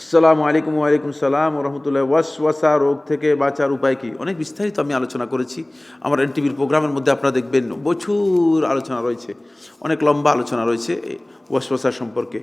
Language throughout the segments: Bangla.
আসসালামু আলাইকুম ওয়ালাইকুম সালাম রহমতুল্লাহ ওয়াসওয়াসা, রোগ থেকে বাঁচার উপায় কি? অনেক বিস্তারিত আমি আলোচনা করেছি। আমার এনটিভির প্রোগ্রামের মধ্যে আপনারা দেখবেন প্রচুর আলোচনা রয়েছে, অনেক লম্বা আলোচনা রয়েছে ওয়াসওয়াসা সম্পর্কে।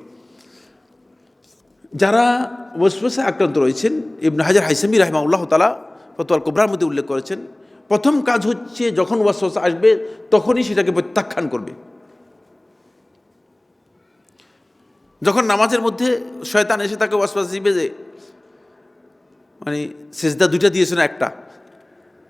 যারা ওয়াসওয়াসা আক্রান্ত রয়েছেন, ইবনে হাজার হাইসামি রাহমাউল্লাহ তালা ফতোয়াল কোবরার মধ্যে উল্লেখ করেছেন, প্রথম কাজ হচ্ছে যখন ওয়াসওয়াসা আসবে, তখনই সেটাকে প্রত্যাখ্যান করবে। যখন নামাজের মধ্যে শয়তান এসে তাকে ওয়াসওয়াস দিবে যে মানে সেজদা দুইটা দিয়েছে না একটা,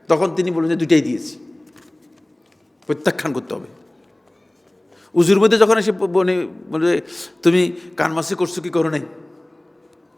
তখন তিনি বললেন যে দুইটাই দিয়েছি। প্রত্যাখ্যান করতে হবে। উজুর মধ্যে যখন এসে মানে বলে, তুমি কানমাসে করছ কি করো নাই?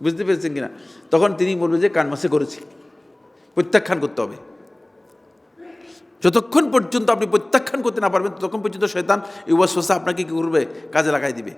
বুঝতে পেরেছেন কিনা? তখন তিনি বলবে যে কানমাসে করেছি। প্রত্যাখ্যান করতে হবে। যতক্ষণ পর্যন্ত আপনি প্রত্যাখ্যান করতে না পারবেন, ততক্ষণ পর্যন্ত শয়তান এই ওয়াসওয়াসা আপনাকে কী করবে? কাজে লাগাই দিবে।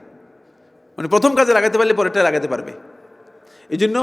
মানে প্রথম কাজে লাগাতে পারলে পরেরটা লাগাতে পারবে। এই জন্য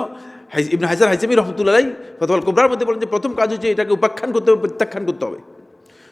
ইবনে হাজার হাইসামি রহমতুল্লাহ ফতোয়াল কোবরার মধ্যে বলেন যে প্রথম কাজ হচ্ছে এটাকে উপাখ্যান করতে হবে, প্রত্যাখ্যান করতে হবে।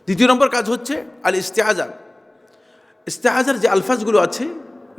দ্বিতীয় নম্বর কাজ হচ্ছে আল ইস্তেহাজার। ইস্তেহাজার যে আলফাজগুলো আছে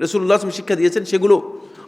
রসুল্লাহ শিক্ষা দিয়েছেন, সেগুলো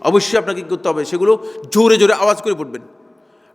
অবশ্যই আপনাকে করতে হবে? সেগুলো জোরে জোরে আওয়াজ করে পড়বেন।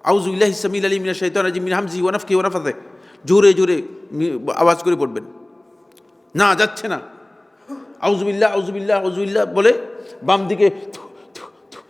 আউজুল্লাহ ইসমিল আলী মিনা শৈতান রাজি মিন হামজি ওয়ানাফ কি ওয়ানাফাতে জোরে জোরে আওয়াজ করে পড়বেন। না, যাচ্ছে না। আউজুবিল্লাহ আউজুবিল্লাহ আউজুবিল্লাহ বলে বাম দিকে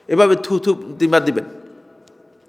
এভাবে থু থু তিনবার দিবেন।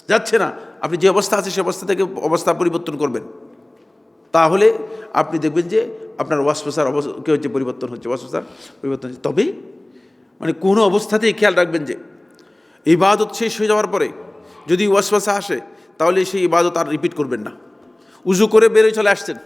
যাচ্ছে না। আপনি যে অবস্থা আছে সে অবস্থা থেকে অবস্থা পরিবর্তন করবেন। তাহলে আপনি দেখবেন যে আপনার ওয়াসপ্রসার অবস্থা কী হচ্ছে? পরিবর্তন হচ্ছে। ওয়াসপ্রসার পরিবর্তন হচ্ছে। তবে মানে কোনো অবস্থাতেই খেয়াল রাখবেন যে ইবাদত শেষ হয়ে যাওয়ার পরে যদি ওয়াসওয়াসা আসে, তাহলে সেই ইবাদত আর রিপিট করবেন না। উজু করে বেরোয় চলে আসছেন।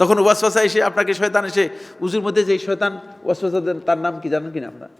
তখন ওয়াসওয়াসা এসে আপনাকে শয়তান এসে উজুর মধ্যে যে শয়তান ওয়াসওয়াসা দেন, তার নাম কি জানেন কি না আপনার?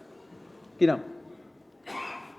কি নাম?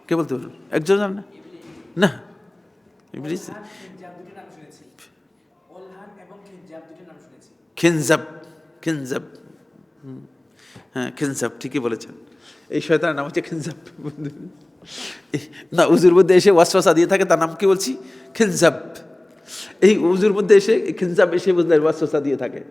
কে বলতে পারবেন একজন জানেন না? না। ইবলিস? খিনজাব হ্যাঁ খিনজাব, ঠিকই বলেছেন। এই শয়তানের নাম হচ্ছে খিনজাব। না, উজুর মধ্যে এসে ওয়াসওয়াসা দিয়ে থাকে, তার নাম কি বলছি? খিনজাব। এই উজুর মধ্যে এসে খিনজাব এসে বুঝলেন ওয়াসওয়াসা দিয়ে থাকে।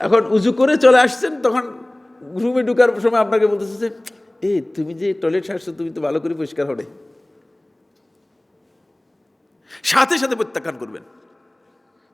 এখন উজু করে চলে আসছেন, তখন রুমে ঢুকার সময় আপনাকে বলতেছে যে এই তুমি যে টয়লেট সারছো, তুমি তো ভালো করে পরিষ্কার হবে। সাথে সাথে প্রত্যাখ্যান করবেন।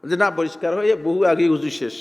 যে না, পরিষ্কার হয়ে বহু আগে উজু শেষ।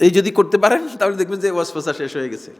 এই যদি করতে পারেন, তাহলে দেখবেন যে ওয়াসফাসা শেষ হয়ে গেছে।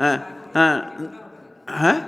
হ্যাঁ হ্যাঁ হ্যাঁ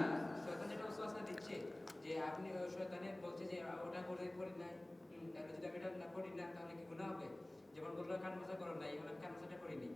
শয়তান যেটা ওয়াসওয়াসা দিচ্ছে যে আপনি ওই শয়তানে বলছে যে ওটা করে করি নাই হুম, তাহলে যদি আমি এটা না করি না, তাহলে কি গুণা হবে? যেমন বলল, কান করো না কান করিনি।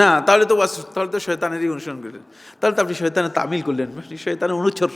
না, তাহলে তো তাহলে তো শয়তানেরই অনুসরণ করলেন। তাহলে তো আপনি শয়তানের তামিল করলেন, আপনি অনুচর।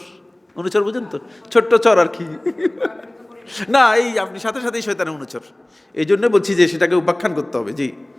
অনুচর বুঝেন তো? ছোট্ট চর আর কি। না, এই আপনি সাথে সাথেই শয়তানের অনুচর। এই জন্য বলছি যে, সেটাকে উপাখ্যান করতে হবে, জি।